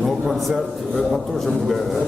Ну, концерт, видно, теж буде е,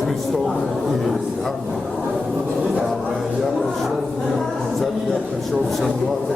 змістовний і гарний. Але я прийшов на концерт, я прийшов вшанувати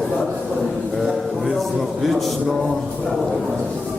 е, різнобічно,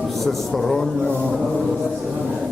всесторонньо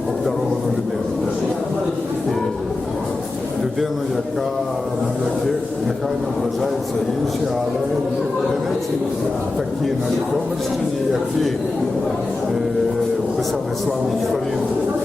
обдаровану людину. І людину, яка на яких нехай не вважаються інші, але є одиниці такі на Житомирщині, які е, писали славну сторінку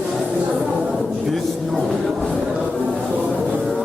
пісню, е,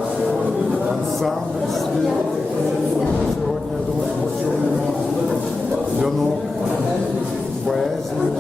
ансамбль який сьогодні, я думаю, почуємо. Льону, поезію,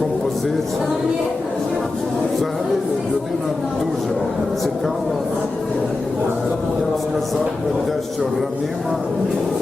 композицію. Взагалі людина дуже цікава, е, я б сказав, дещо ранима,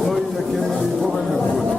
ну і якими і повинні бути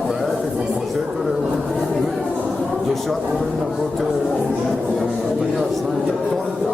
Душа повинна бути е, така, знаєте, тонка.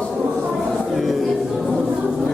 І,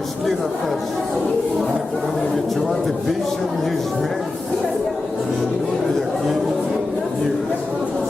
шкіра теж. Вони повинні відчувати більше, ніж ми, е, люди, які їх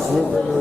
слухають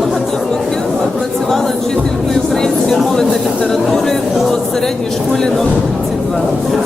Багато років працювала вчителькою української мови та літератури у середній школі номер 32.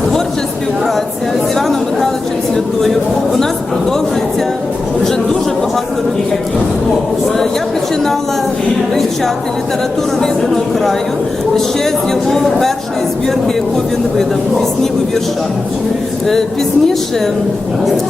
Творча співпраця з Іваном Михайловичем Святою у нас продовжується багато років. Е, Я починала вивчати літературу рідного краю ще з його першої збірки, яку він видав пісні у віршах. Е, Пізніше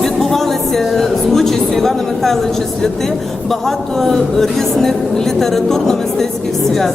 відбувалися з участю Івана Михайловича Святи багато різних літературно-мистецьких свят.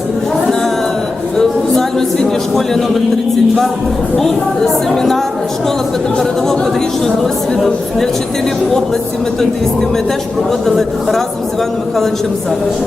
В загальноосвітній школі номер 32 був семінар школа передового педагогічного досвіду для вчителів області, методистів. Ми теж проводили разом з Іваном Михайловичем Закишем.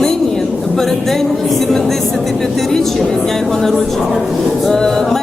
Нині переддень 75-річчя від дня його народження е,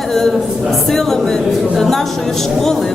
е, силами нашої школи,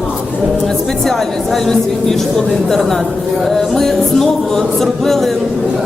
спеціальної загальноосвітньої школи інтернат, е, ми знову зробили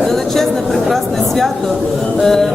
величезне прекрасне свято.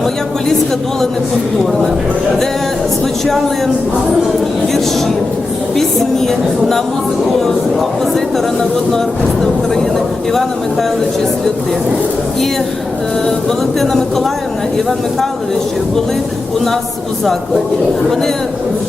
Моя поліська доля неповторна, де звучали вірші. Пісні на музику композитора народного артиста України Івана Михайловича Сльоти. І е, Валентина Миколаївна і Іван Михайлович були у нас у закладі. Вони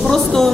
просто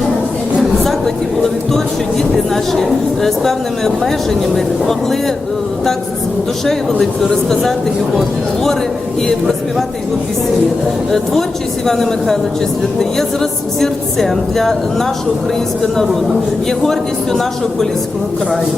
в закладі були від того, що діти наші е, з певними обмеженнями могли е, так з душею великою розказати його твори і проспівати його пісні. Е, Творчість Івана Михайловича Сліти є взірцем для нашого українського народу, є гордістю нашого поліського краю.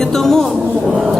І тому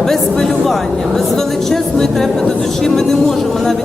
без хвилювання, без величезної трепету душі ми не можемо навіть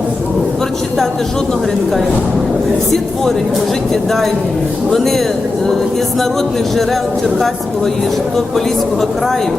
прочитати жодного рядка. Всі твори життєдайні, вони е, із народних джерел Черкаського і Поліського краю.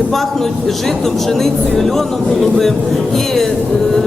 І пахнуть житом, пшеницею, льоном голубим. І е,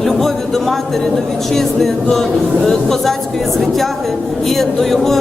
любов'ю до матері, до вітчизни, до е, козацької звитяги. І до його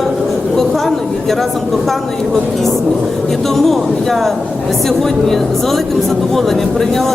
коханої і разом коханої його пісні. І тому я сьогодні з великим задоволенням прийняла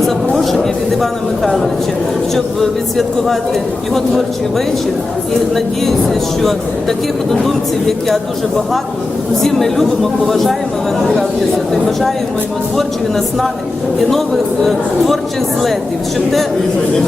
запрошення від Івана Михайловича, щоб відсвяткувати його творчий вечір. І надіюся, що таких однодумців, як я, дуже багато. Всі ми любимо, поважаємо Івана Михайловича бажаємо йому творчої наснаги і нових е, творчих злетів, щоб те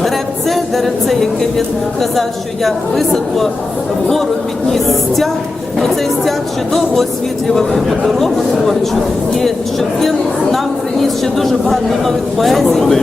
деревце, деревце, яке він казав, що я високо вгору підніс стяг, то цей стяг довго освітлював дорогу творчу, і щоб він нам приніс ще дуже багато нових поезій. Шановний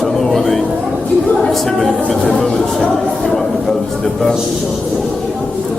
шанований всіми від Іван Михайлович Лета.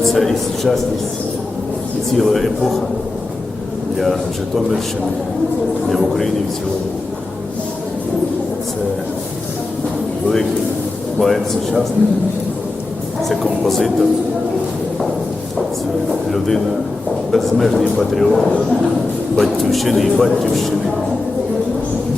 Це і сучасність, і ціла епоха для Житомирщини, для України в цілому. Це великий поет сучасний, це композитор, людина, безмежний патріот батьківщини і батьківщини.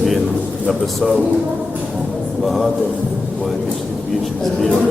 Він написав багато поетичних віршів, збірок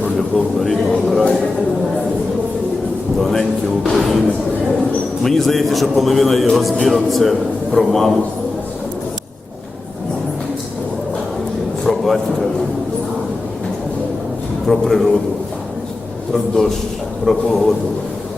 про любов до рідного краю, до неньки України. Мені здається, що половина його збірок це про маму, про батька, про природу, про дощ, про погоду,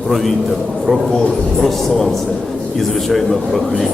про вітер, про поле, про сонце і, звичайно, про хліб.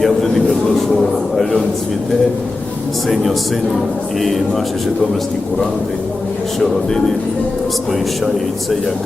Я вже не кажу, що Альон цвіте, синьо-синьо, і наші житомирські куранти щогодини сповіщають це як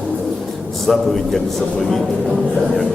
заповідь, як заповіт, як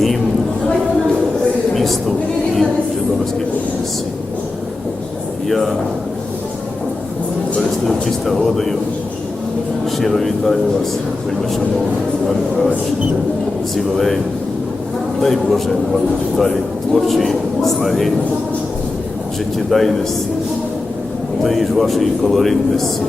гімн місту і Житомирській області. Я користуючись нагодою, щиро вітаю вас, вельми шановний Михайлович, з ювілеєм. Дай Боже вам далі творчої снаги, життєдайності, тої ж вашої колоритності.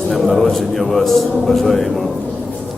З днем народження вас бажаємо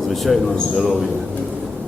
звичайного здоров'я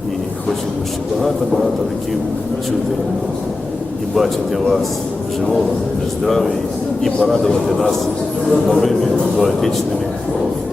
і хочемо ще багато-багато років чути і бачити вас живого, здраві і порадувати нас новими поетичними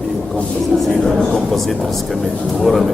і композиторськими творами.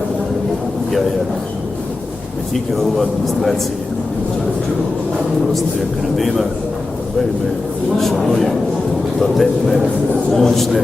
Я як не тільки голова адміністрації, просто як людина, вельми шаную дотепне, влучне,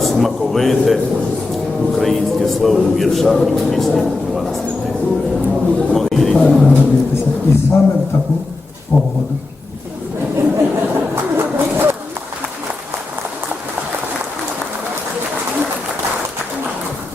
смаковите українське слово у віршах і в пісні Івана народитися. І саме в таку погоду.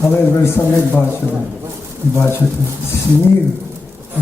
Але ви ж самі бачили, бачите, сніг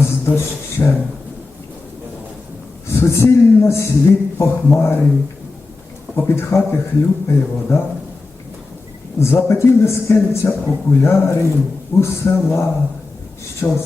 з дощем. Суцільно світ похмарий, попід хати хлюпає вода. Запотіли скельця окулярів у села, що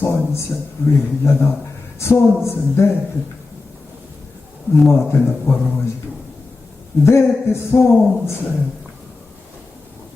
сонця вигляда. Сонце, де ти? Мати на порозі. Де ти сонце?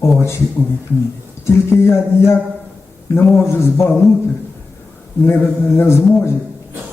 Очі у вікні. Тільки я ніяк не можу збагнути, не, не в змозі,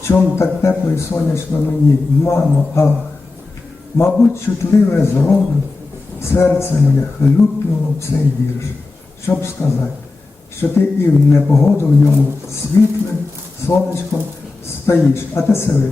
чому так тепло і сонячно мені. Мамо, ах, мабуть, чутливе зроду, серце моє хлюпнуло в цей вірш, щоб сказати, що ти і в непогоду в ньому світлим сонечком стоїш. А те це ви,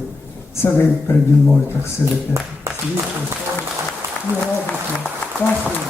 це ви переді мною так сидите. Світло, сонечко, і радісно. Спасибо.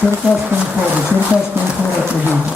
Черкаському хорі, в Черкаському хорі ходіть.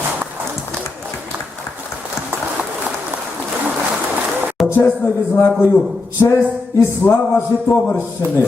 Почесною відзнакою честь і слава Житомирщини.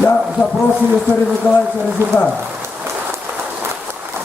Я запрошую Сергія Миколаївича Резюка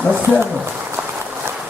на сцену.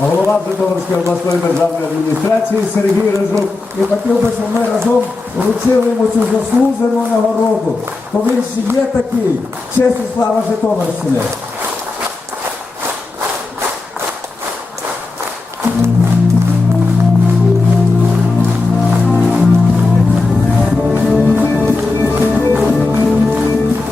Голова Житомирської обласної державної адміністрації Сергій Рижук. І хотів би, щоб ми разом вручили йому цю заслужену нагороду. Бо він ще є такий. Честь і слава Житомирщини.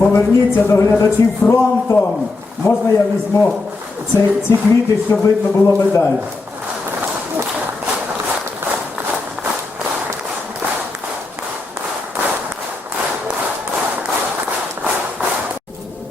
Поверніться до глядачів фронтом. Можна я візьму ці, ці квіти, щоб видно було медаль?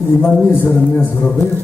І мізер не зробив,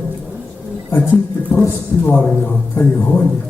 а тільки проспівав його, та й годі.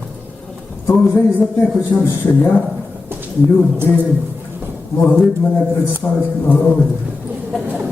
То вже й за те, хоча б що я, люди, могли б мене представити на городі.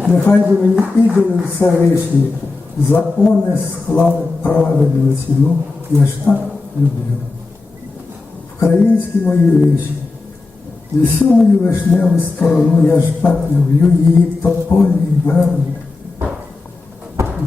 Нехай би мені ідоли все вишні, за оне склали праведну ціну, я ж так люблю. Українські мої вишні, і всю мою вишневу сторону я ж так люблю її тополі й.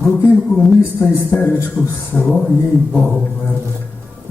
Бруківку в місто і стежечку в село, їй Богу вмерли.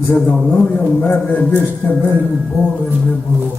Вже давно я вмер, якби ж тебе любові не було.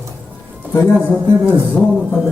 То я за тебе золота не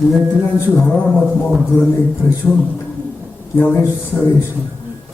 не клянчу грамот, мов дурний причун. Я лиш Всевишній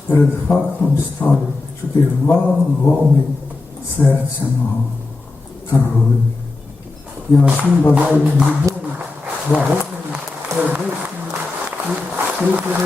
перед фактом ставлю, що ти вал гомий серця мого. Торгуй. Я всім бажаю любові, благодні, сердечної і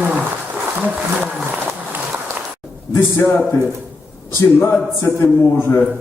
десяте, чінадцяте може,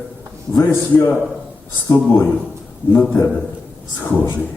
весь я з тобою на тебе схожий.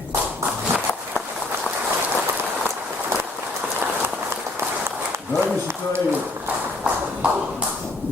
Далі читаю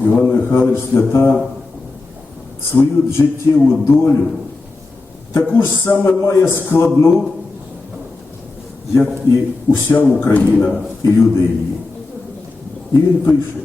Іван Михайлович Свята свою життєву долю таку ж саме має складну, як і уся Україна і люди її. І він пише.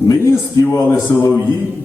Мені співали солов'ї,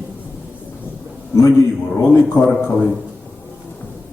мені й ворони каркали,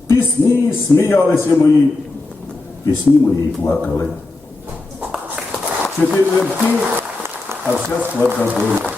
пісні сміялися мої, пісні мої плакали. Чотири верті, а вся складна доля.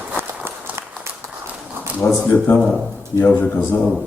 Вас свята, я вже казав,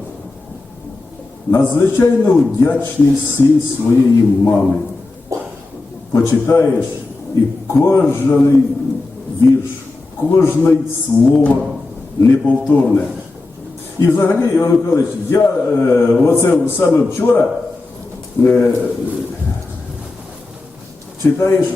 надзвичайно вдячний син своєї мами. Почитаєш і кожен вірш, кожне слово неповторне. І взагалі, Іван Михайлович, я е, оце саме вчора е, читаєш,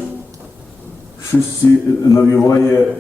щось навіває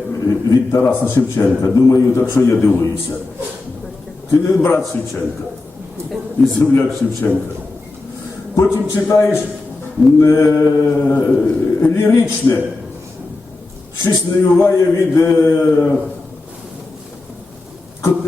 від Тараса Шевченка. Думаю, так що я дивуюся. Ти не брат Шевченка і земляк Шевченка. Потім читаєш е, ліричне, щось навіває від е,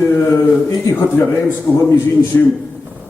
е, і, Котляревського, між іншим,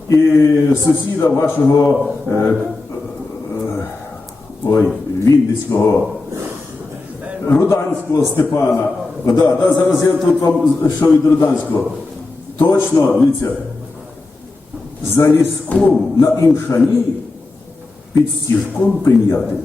і сусіда вашого ой, Вінницького, Руданського Степана. Да, да, зараз я тут вам що від Руданського. Точно, дивіться, за ліском на імшані під стіжком пенятим.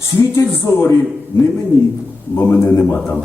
Світять зорі, не мені, бо мене нема там.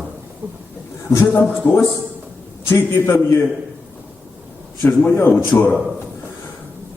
Вже там хтось, чий ти там є. Ще ж моя вчора.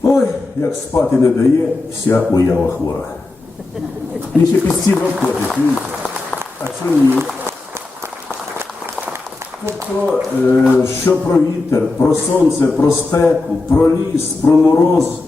Ой, як спати не дає, вся уява хвора. Він ще під стіну входить, ні? Тобто, е, що про вітер, про сонце, про стеку, про ліс, про мороз.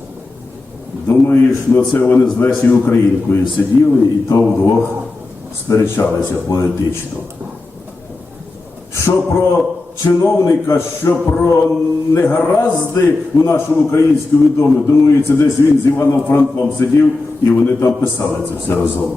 Думаєш, ну це вони з Лесі Українкою сиділи і то вдвох сперечалися поетично. Що про чиновника, що про негаразди у нашому українському домі, думаю, це десь він з Іваном Франком сидів і вони там писали це все разом.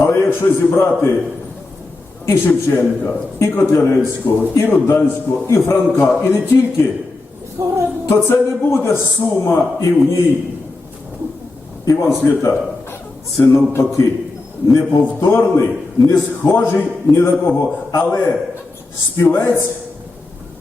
Але якщо зібрати і Шевченка, і Котляревського, і Руданського, і Франка, і не тільки, то це не буде сума і в ній Іван Свята. Це навпаки неповторний, не схожий ні на кого, але співець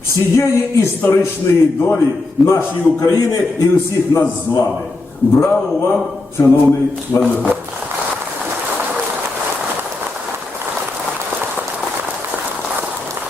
всієї історичної долі нашої України і усіх нас з вами. Браво вам, шановний Іван Михайлович!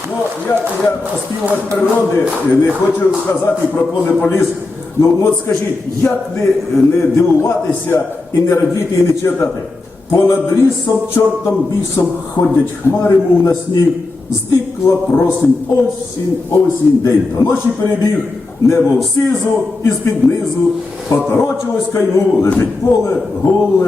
Ну, як я оспівувач природи, не хочу сказати про поле поліс. Ну, от скажіть, як не, не дивуватися і не радіти, і не читати? Понад лісом, чортом бісом ходять хмари, мов на сніг, здикла просень, осінь, осінь, день до ночі перебіг, небо в сизу і з-під низу, поторочилось кайму, лежить поле, голе,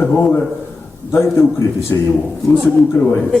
голе. Дайте укритися йому. Ну, сьогодні укривається.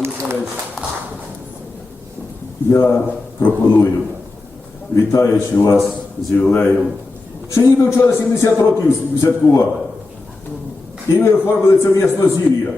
Іван Михайлович, Я пропоную, вітаючи вас з ювілеєм, що ніби вчора 70 років святкували. І ви оформили це в яснозір'я.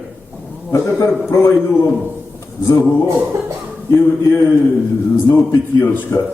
А тепер пролайнуло загуло і, і знову п'ятірочка.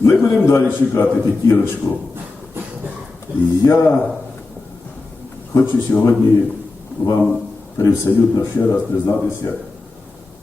Ми будемо далі чекати п'ятірочку. Я хочу сьогодні вам привселюдно ще раз признатися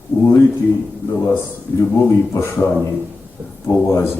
у великій до вас любові і пошані, повазі,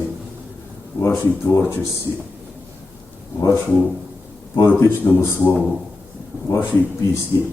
вашій творчості, вашому поетичному слову, вашій пісні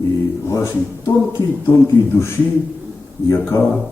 і вашій тонкій, тонкій душі, яка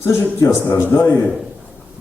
це життя страждає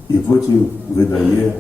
і потім видає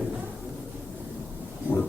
от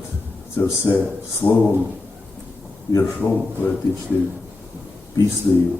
це все словом, віршом поетичним, піснею.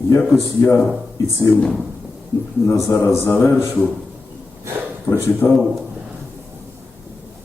Якось я і цим на зараз завершу, прочитав,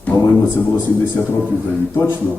по-моєму, це було 70 років тоді, точно.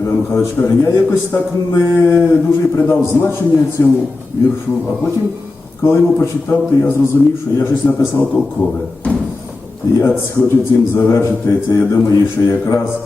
Іван Михайлович каже, я якось так не дуже придав значення цьому віршу, а потім, коли його прочитав, то я зрозумів, що я щось написав толкове. Я хочу цим завершити. Це я думаю, що якраз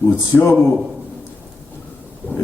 у цьому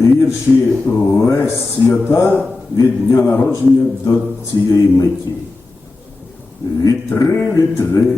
вірші весь свята від дня народження до цієї миті. Вітри, вітри,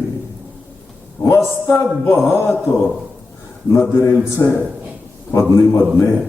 вас так багато на деревце одним одне.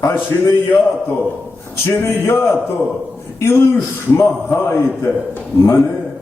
А чи не я то, чи не я то, і лиш магаєте мене?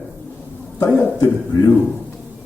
Та я терплю,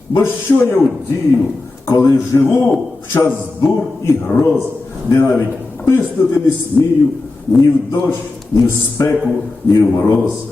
бо що я вдію, коли живу в час бур і гроз, де навіть писнути не смію ні в дощ, ні в спеку, ні в мороз.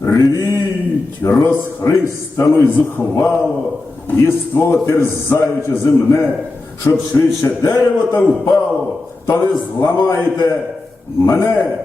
Ревіть, розхристано й зухвало, єство терзаюче земне, щоб швидше дерево та впало, то не зламаєте мене.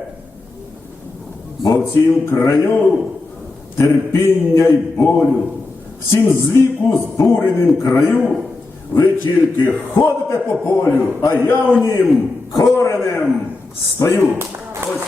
Бо в цім краю терпіння й болю, в цім звіку збуреним краю, ви тільки ходите по полю, а я в нім коренем стою. Ось.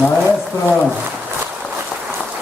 Маестро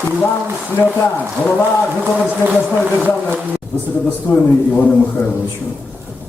Іван Шльота, голова Житомирської обласної державної Високодостойний Іване Михайловичу,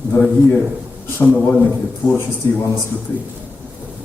дорогі шанувальники творчості Івана Святий.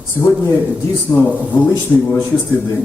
Сьогодні дійсно величний і урочистий день,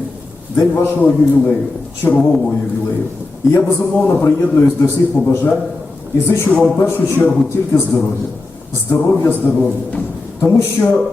день вашого ювілею, чергового ювілею. І я безумовно приєднуюсь до всіх побажань і зичу вам в першу чергу тільки здоров'я. Здоров'я, здоров'я. Тому що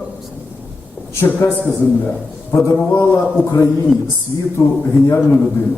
Черкаська земля подарувала Україні світу геніальну людину.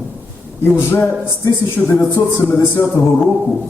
І вже з 1970 року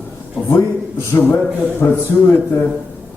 ви живете, працюєте,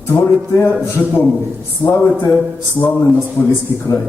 творите в Житомирі, славите славний наш Поліський край.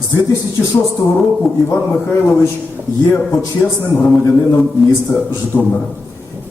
З 2006 року Іван Михайлович є почесним громадянином міста Житомира.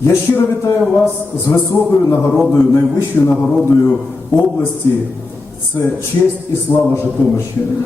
Я щиро вітаю вас з високою нагородою, найвищою нагородою області. Це честь і слава Житомирщини.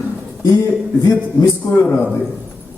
І від міської ради,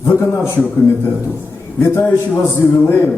виконавчого комітету, вітаючи вас з ювілеєм,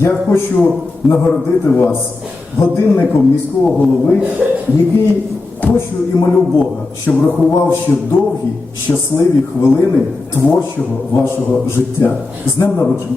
я хочу нагородити вас годинником міського голови, який хочу і молю Бога, щоб врахував ще довгі, щасливі хвилини творчого вашого життя. З днем народження!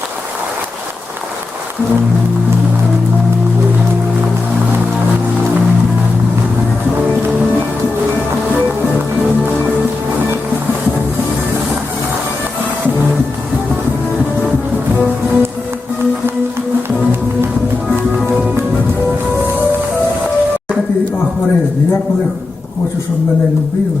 Я коли хочу, щоб мене любили,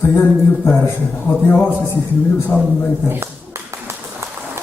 то я люблю перше. От я вас усіх люблю саме найперше.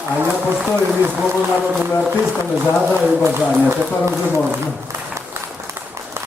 А я постою між двома народними артистами, загадаю бажання. Тепер вже можна.